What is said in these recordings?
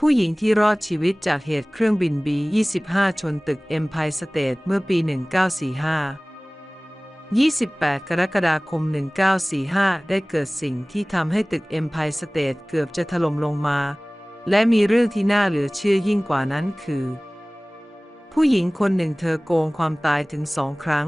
ผู้หญิงที่รอดชีวิตจากเหตุเครื่องบิน B-25 ชนตึก Empire State เมื่อปี 1945 28 กรกฎาคม 1945 ได้เกิดสิ่งที่ทำให้ตึก Empire State เกือบจะถล่มลงมา และมีเรื่องที่น่าเหลือเชื่อยิ่งกว่านั้นคือ ผู้หญิงคนหนึ่งเธอโกงความตายถึงสองครั้ง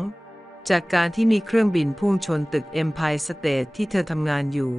จากการที่มีเครื่องบินพุ่งชนตึก Empire State ที่เธอทำงานอยู่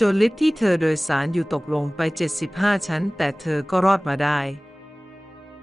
จนลิฟต์ที่เธอโดยสารอยู่ตกลงไป 75 ชั้น แต่เธอก็รอดมาได้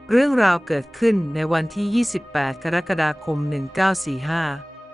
เรื่องราวเกิดขึ้นในวันที่ 28 กรกฎาคม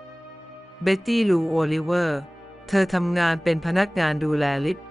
1945 เบ็ตตี้ลูโอลิเวอร์ เธอทำงานเป็นพนักงานดูแลลิฟต์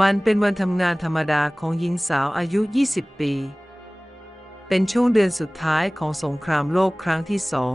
มันเป็นวันทำงานธรรมดาของหญิงสาวอายุ 20 ปี เป็นช่วงเดือนสุดท้ายของสงครามโลกครั้งที่สอง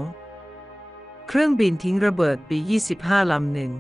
เครื่องบินทิ้งระเบิดปี 25 ลำหนึ่ง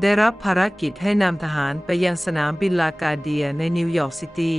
ได้รับภารกิจให้นำทหารไปยังสนามบินลากาเดียในนิวยอร์กซิตี้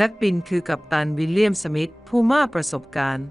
นักบินคือกัปตันวิลเลียมสมิธผู้มากประสบการณ์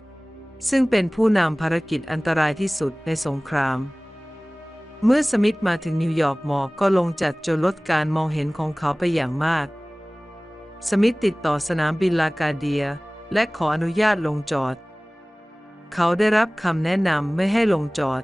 ซึ่งเป็นผู้นำภารกิจอันตรายที่สุดในสงคราม เมื่อสมิธมาถึงนิวยอร์กหมอกก็ลงจัดจนลดการมองเห็นของเขาไปอย่างมาก สมิธติดต่อสนามบินลากาเดีย และขออนุญาตลงจอด เขาได้รับคำแนะนำไม่ให้ลงจอด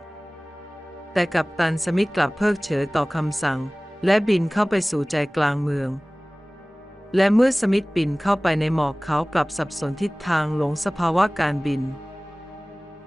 แต่กัปตันสมิธกลับเพิกเฉยต่อคำสั่ง และบินเข้าไปสู่ใจกลางเมือง และเมื่อสมิธบินเข้าไปในหมอกเขากลับสับสนทิศทางหลงสภาวะการบิน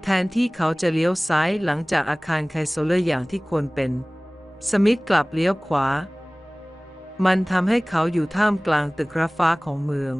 แทนที่เขาจะเลี้ยวซ้ายหลังจากอาคารไคโซเลอร์อย่างที่ควรเป็น สมิธกลับเลี้ยวขวา มันทำให้เขาอยู่ท่ามกลางตึกระฟ้าของเมือง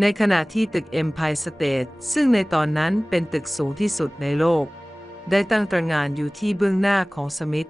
ในขณะที่ตึก Empire State ซึ่งในตอนนั้นเป็นตึกสูงที่สุดในโลก ได้ตั้งตระงานอยู่ที่เบื้องหน้าของสมิธ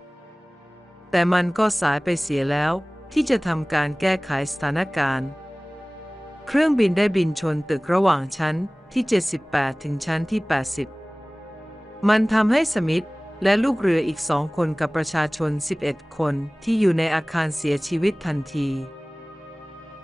แต่มันก็สายไปเสียแล้วที่จะทำการแก้ไขสถานการณ์ เครื่องบินได้บินชนตึกระหว่างชั้นที่ 78 ถึงชั้นที่ 80 มันทำให้สมิธและลูกเรืออีกสองคนกับประชาชน 11 คนที่อยู่ในอาคารเสียชีวิตทันที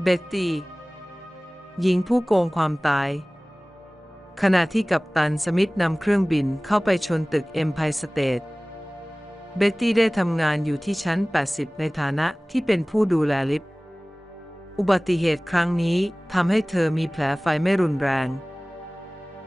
เบ็ตตี้ หญิงผู้โกงความตาย ขณะที่กัปตันสมิธนำเครื่องบินเข้าไปชนตึก Empire State เบ็ตตี้ได้ทำงานอยู่ที่ชั้น 80 ในฐานะที่เป็นผู้ดูแลลิฟต์ อุบัติเหตุครั้งนี้ทำให้เธอมีแผลไฟไม่รุนแรง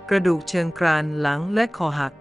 กระดูกเชิงกรานหลังและคอหัก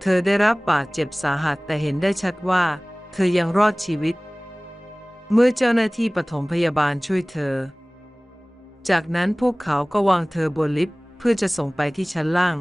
เธอได้รับบาดเจ็บสาหัสแต่เห็นได้ชัดว่า เธอยังรอดชีวิต เมื่อเจ้าหน้าที่ปฐมพยาบาลช่วยเธอ จากนั้นพวกเขาก็วางเธอบนลิฟต์ พื่อจะส่งไปที่ชั้นล่าง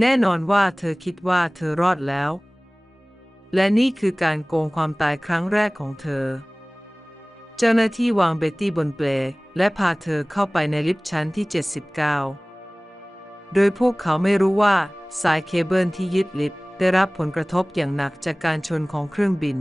แน่นอนว่าเธอคิดว่าเธอรอดแล้ว และนี่คือการโกงความตายครั้งแรกของเธอ เจ้าหน้าที่วางเบ็ตตี้บนเปลและพาเธอเข้าไปในลิฟต์ชั้นที่ 79 โดยพวกเขาไม่รู้ว่าสายเคเบิลที่ยึดลิฟต์ได้รับผลกระทบอย่างหนักจากการชนของเครื่องบิน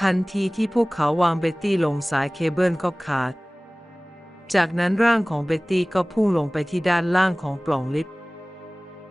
ทันทีที่พวกเขาวางเบ็ตตี้ลงสายเคเบิลก็ขาด จากนั้นร่างของเบ็ตตี้ก็พุ่งลงไปที่ด้านล่างของปล่องลิฟต์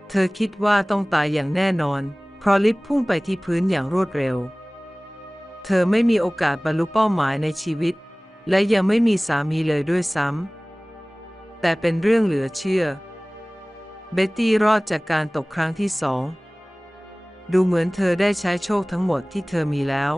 เธอคิดว่าต้องตายอย่างแน่นอน เพราะลิฟต์พุ่งไปที่พื้นอย่างรวดเร็ว เธอไม่มีโอกาสบรรลุเป้าหมายในชีวิต และยังไม่มีสามีเลยด้วยซ้ำ แต่เป็นเรื่องเหลือเชื่อ เบ็ตตี้รอดจากการตกครั้งที่สอง ดูเหมือนเธอได้ใช้โชคทั้งหมดที่เธอมีแล้ว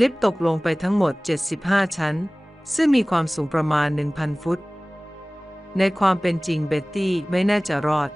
ลิฟต์ตกลงไปทั้งหมด 75 ชั้น ซึ่งมีความสูงประมาณ 1,000 ฟุต ในความเป็นจริงเบ็ตตี้ไม่น่าจะรอด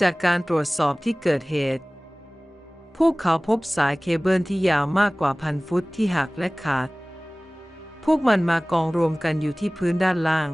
จากการตรวจสอบที่เกิดเหตุ พวกเขาพบสายเคเบิลที่ยาวมากกว่าพันฟุตที่หักและขาด พวกมันมากองรวมกันอยู่ที่พื้นด้านล่าง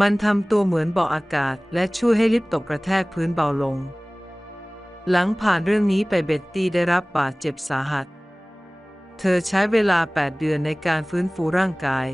มันทำตัวเหมือนเบาะอากาศ และช่วยให้ลิฟต์ตกกระแทกพื้นเบาลง หลังผ่านเรื่องนี้ไปเบ็ตตี้ได้รับบาดเจ็บสาหัส เธอใช้เวลา 8 เดือนในการฟื้นฟูร่างกาย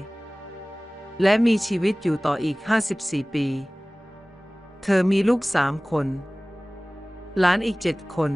และมีชีวิตอยู่ต่ออีก 54 ปี เธอมีลูกสามคน หลานอีก 7 คน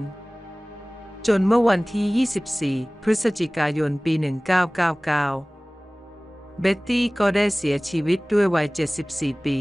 จนเมื่อวันที่ 24 พฤศจิกายนปี 1999 เบ็ตตี้ก็ได้เสียชีวิตด้วยวัย 74 ปี